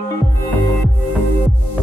Música